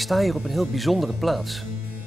Ik sta hier op een heel bijzondere plaats.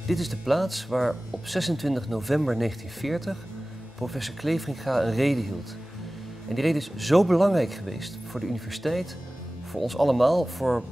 Dit is de plaats waar op 26 november 1940 professor Kleveringa een reden hield. En die reden is zo belangrijk geweest voor de universiteit, voor ons allemaal, voor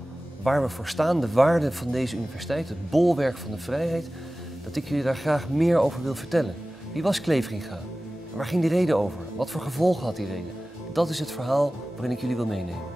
waar we voor staan, de waarde van deze universiteit, het bolwerk van de vrijheid, dat ik jullie daar graag meer over wil vertellen. Wie was Kleveringa? Waar ging die reden over? Wat voor gevolgen had die reden? Dat is het verhaal waarin ik jullie wil meenemen.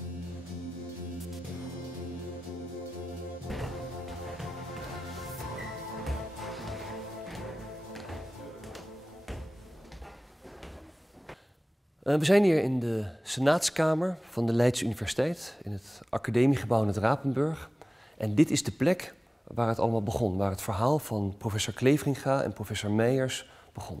We zijn hier in de Senaatskamer van de Leidse Universiteit, in het academiegebouw in het Rapenburg. En dit is de plek waar het allemaal begon, waar het verhaal van professor Kleveringa en professor Meijers begon.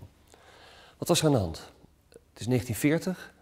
Wat was er aan de hand? Het is 1940,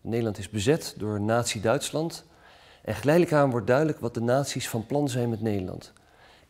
Nederland is bezet door Nazi-Duitsland en geleidelijk aan wordt duidelijk wat de nazi's van plan zijn met Nederland.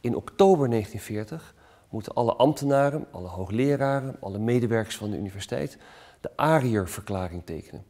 In oktober 1940 moeten alle ambtenaren, alle hoogleraren, alle medewerkers van de universiteit de Ariër-verklaring tekenen.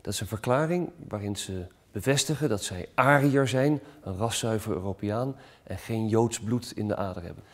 Dat is een verklaring waarin ze bevestigen dat zij Ariër zijn, een raszuiver Europeaan en geen Joods bloed in de ader hebben.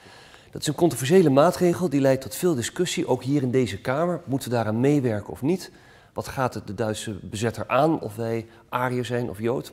Dat is een controversiële maatregel die leidt tot veel discussie, ook hier in deze Kamer. Moeten we daaraan meewerken of niet? Wat gaat het de Duitse bezetter aan of wij Ariër zijn of Jood?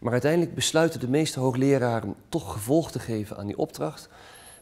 Maar uiteindelijk besluiten de meeste hoogleraren toch gevolg te geven aan die opdracht.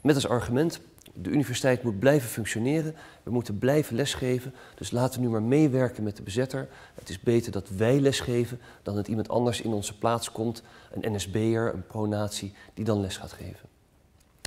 Met als argument, de universiteit moet blijven functioneren, we moeten blijven lesgeven, dus laten we nu maar meewerken met de bezetter. Het is beter dat wij lesgeven dan dat iemand anders in onze plaats komt, een NSB'er, een pronatie, die dan les gaat geven.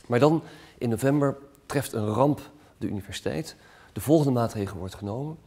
Maar dan in november treft een ramp de universiteit. De volgende maatregel wordt genomen.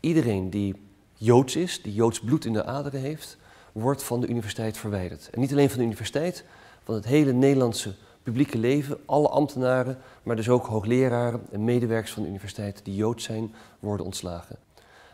Iedereen die Joods is, die Joods bloed in de aderen heeft, wordt van de universiteit verwijderd. En niet alleen van de universiteit, van het hele Nederlandse publieke leven, alle ambtenaren, maar dus ook hoogleraren en medewerkers van de universiteit die Joods zijn, worden ontslagen.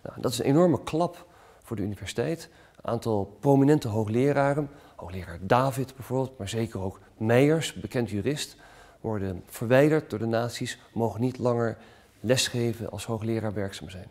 Nou, dat is een enorme klap voor de universiteit. Een aantal prominente hoogleraren, hoogleraar David bijvoorbeeld, maar zeker ook Meijers, bekend jurist, worden verwijderd door de nazi's, mogen niet langer lesgeven als hoogleraar werkzaam zijn.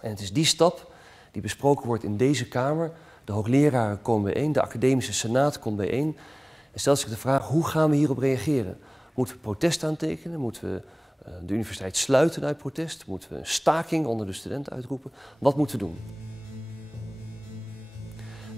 En het is die stap die besproken wordt in deze Kamer. De hoogleraren komen bijeen, de academische senaat komt bijeen en stelt zich de vraag, hoe gaan we hierop reageren? Moeten we protest aantekenen? Moeten we uh, de universiteit sluiten uit protest? Moeten we een staking onder de studenten uitroepen? Wat moeten we doen?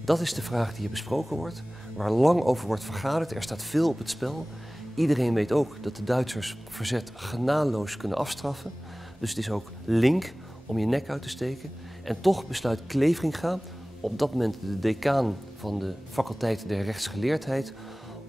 Dat is de vraag die hier besproken wordt, waar lang over wordt vergaderd. Er staat veel op het spel. Iedereen weet ook dat de Duitsers verzet genadeloos kunnen afstraffen. Dus het is ook link om je nek uit te steken. En toch besluit Kleveringa, op dat moment de decaan van de faculteit der rechtsgeleerdheid,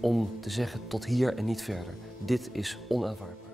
om te zeggen tot hier en niet verder. Dit is onaanvaardbaar.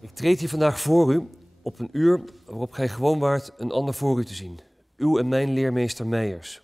Ik treed hier vandaag voor u op een uur waarop gij gewoon waart een ander voor u te zien. Uw en mijn leermeester Meijers.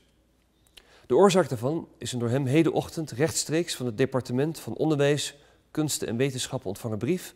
De oorzaak daarvan is een door hem hedenochtend rechtstreeks van het departement van Onderwijs, Kunsten en Wetenschappen ontvangen brief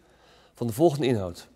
van de volgende inhoud.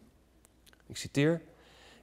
Ik citeer.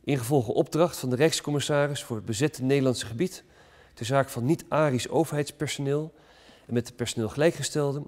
Ingevolge opdracht van de Rijkscommissaris voor het bezette Nederlandse gebied ter zaak van niet-Arisch overheidspersoneel en met de personeel gelijkgestelde,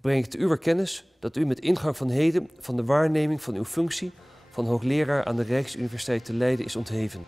breng ik te uw kennis dat u met ingang van heden van de waarneming van uw functie van hoogleraar aan de Rijksuniversiteit te Leiden is ontheven.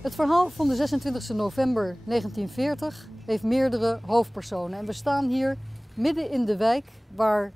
Het verhaal van de 26 november 1940 heeft meerdere hoofdpersonen. En we staan hier midden in de wijk waar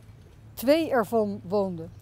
twee ervan woonden.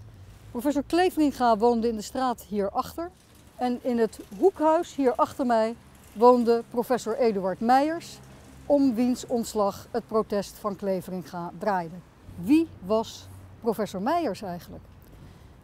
Professor Kleveringa woonde in de straat hierachter. En in het hoekhuis hier achter mij woonde professor Eduard Meijers, om wiens ontslag het protest van Kleveringa draaide. Wie was professor Meijers eigenlijk?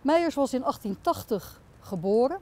Meijers was in 1880 geboren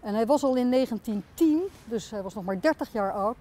en hij was al in 1910, dus hij was nog maar 30 jaar oud,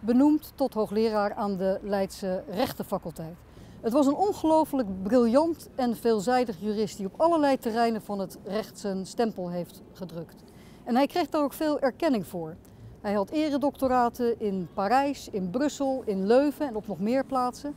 benoemd tot hoogleraar aan de Leidse rechtenfaculteit. Het was een ongelooflijk briljant en veelzijdig jurist die op allerlei terreinen van het recht zijn stempel heeft gedrukt. En hij kreeg daar ook veel erkenning voor. Hij had eredoctoraten in Parijs, in Brussel, in Leuven en op nog meer plaatsen.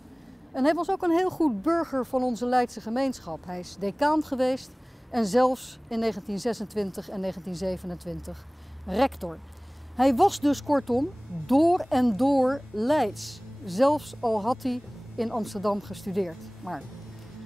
En hij was ook een heel goed burger van onze Leidse gemeenschap. Hij is decaan geweest en zelfs in 1926 en 1927 rector. Hij was dus kortom door en door Leids. Zelfs al had hij in Amsterdam gestudeerd. Maar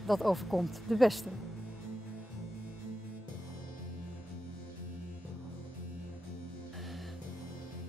dat overkomt de beste.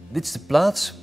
Dit is de plaats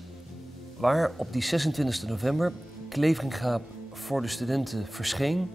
waar op die 26 november Kleveringgaap voor de studenten verscheen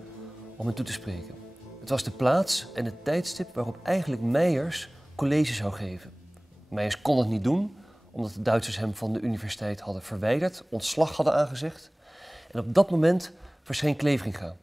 om hen toe te spreken. Het was de plaats en het tijdstip waarop eigenlijk Meijers college zou geven. Meijers kon het niet doen, omdat de Duitsers hem van de universiteit hadden verwijderd, ontslag hadden aangezegd en op dat moment verscheen Kleveringa.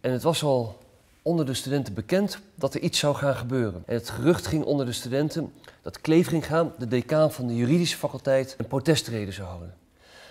En het was al onder de studenten bekend dat er iets zou gaan gebeuren. En het gerucht ging onder de studenten dat Kleveringa, de decaan van de juridische faculteit, een protestreden zou houden.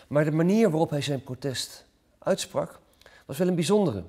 Maar de manier waarop hij zijn protest uitsprak was wel een bijzondere.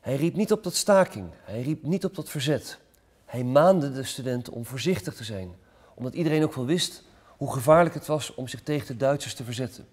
Hij riep niet op tot staking, hij riep niet op tot verzet. Hij maande de studenten om voorzichtig te zijn, omdat iedereen ook wel wist hoe gevaarlijk het was om zich tegen de Duitsers te verzetten.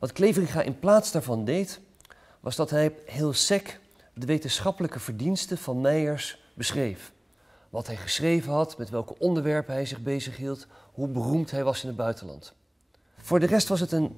Wat Kleveringa in plaats daarvan deed, was dat hij heel sec de wetenschappelijke verdiensten van Meijers beschreef. Wat hij geschreven had, met welke onderwerpen hij zich bezighield, hoe beroemd hij was in het buitenland. Voor de rest was het een,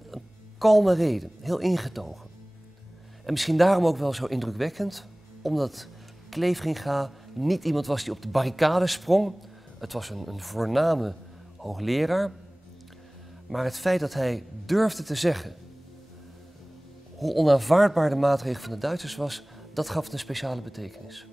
kalme reden, heel ingetogen. En misschien daarom ook wel zo indrukwekkend, omdat Kleveringa niet iemand was die op de barricade sprong. Het was een, een voorname hoogleraar. Maar het feit dat hij durfde te zeggen hoe onaanvaardbaar de maatregel van de Duitsers was, dat gaf een speciale betekenis.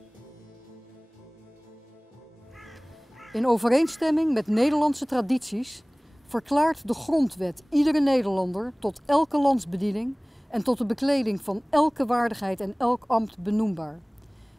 In overeenstemming met Nederlandse tradities verklaart de grondwet iedere Nederlander tot elke landsbediening en tot de bekleding van elke waardigheid en elk ambt benoembaar.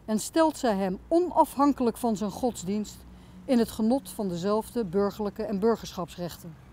En stelt zij hem onafhankelijk van zijn godsdienst in het genot van dezelfde burgerlijke en burgerschapsrechten.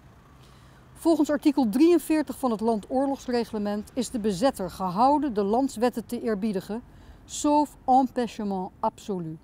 Volgens artikel 43 van het landoorlogsreglement is de bezetter gehouden de landswetten te eerbiedigen, sauf empêchement absolu.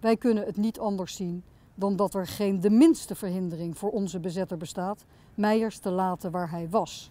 Wij kunnen het niet anders zien dan dat er geen de minste verhindering voor onze bezetter bestaat Meijers te laten waar hij was.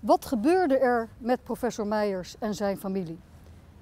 Wat gebeurde er met professor Meijers en zijn familie?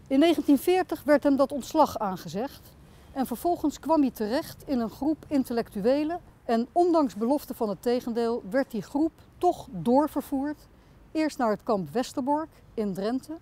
In 1940 werd hem dat ontslag aangezegd en vervolgens kwam hij terecht in een groep intellectuelen en ondanks belofte van het tegendeel werd die groep toch doorvervoerd. Eerst naar het kamp Westerbork in Drenthe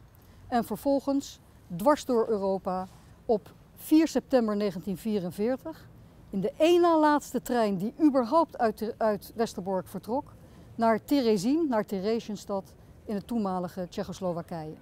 en vervolgens dwars door Europa op 4 september 1944 in de één na laatste trein die überhaupt uit, uit Westerbork vertrok naar Terezin, naar Theresienstad in het toenmalige Tsjechoslowakije.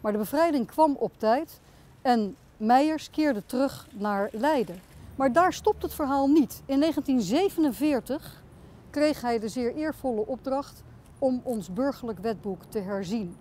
Maar de bevrijding kwam op tijd en Meijers keerde terug naar Leiden. Maar daar stopt het verhaal niet. In 1947 kreeg hij de zeer eervolle opdracht om ons burgerlijk wetboek te herzien.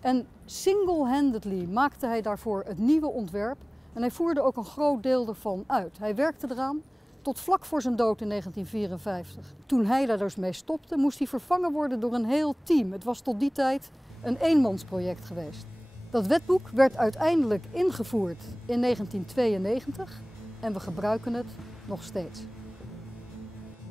En single-handedly maakte hij daarvoor het nieuwe ontwerp en hij voerde ook een groot deel ervan uit. Hij werkte eraan tot vlak voor zijn dood in 1954. Toen hij daar dus mee stopte, moest hij vervangen worden door een heel team. Het was tot die tijd een eenmansproject geweest. Dat wetboek werd uiteindelijk ingevoerd in 1992 en we gebruiken het nog steeds.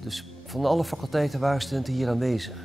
Dus van alle faculteiten waren studenten hier aanwezig.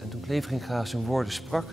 En toen Kleveringa zijn woorden sprak,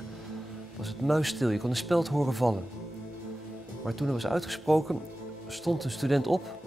was het muisstil. Je kon een speld horen vallen. Maar toen er was uitgesproken, stond een student op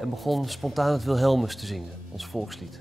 en begon spontaan het Wilhelmus te zingen, ons volkslied.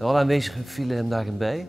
Alle aanwezigen vielen hem daarin bij.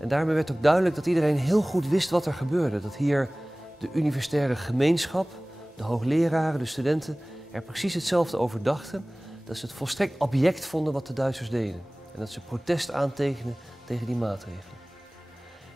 En daarmee werd ook duidelijk dat iedereen heel goed wist wat er gebeurde. Dat hier de universitaire gemeenschap, de hoogleraren, de studenten er precies hetzelfde over dachten. Dat ze het volstrekt object vonden wat de Duitsers deden. En dat ze protest aantekenen tegen die maatregelen.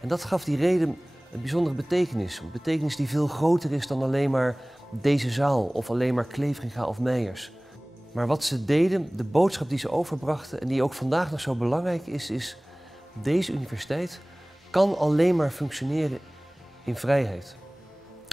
En dat gaf die reden een bijzondere betekenis. Een betekenis die veel groter is dan alleen maar deze zaal of alleen maar Kleveringa of Meijers. Maar wat ze deden, de boodschap die ze overbrachten en die ook vandaag nog zo belangrijk is, is deze universiteit kan alleen maar functioneren in vrijheid.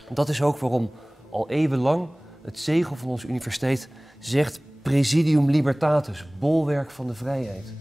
Dat is ook waarom al eeuwenlang het zegel van onze universiteit zegt Presidium Libertatis, bolwerk van de vrijheid.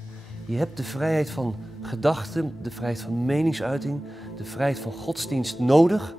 Je hebt de vrijheid van gedachten, de vrijheid van meningsuiting, de vrijheid van godsdienst nodig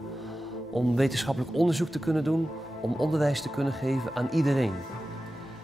om wetenschappelijk onderzoek te kunnen doen, om onderwijs te kunnen geven aan iedereen.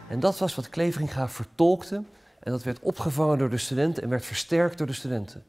En dat was wat Kleveringa vertolkte en dat werd opgevangen door de studenten en werd versterkt door de studenten.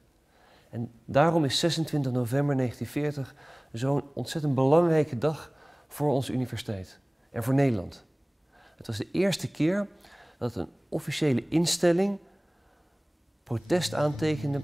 En daarom is 26 november 1940 zo'n ontzettend belangrijke dag voor onze universiteit en voor Nederland. Het was de eerste keer dat een officiële instelling protest aantekende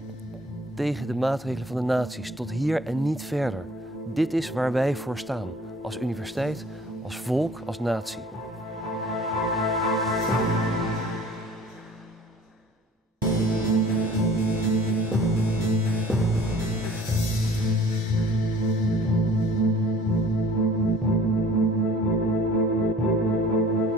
tegen de maatregelen van de naties. Tot hier en niet verder. Dit is waar wij voor staan. Als universiteit, als volk, als natie.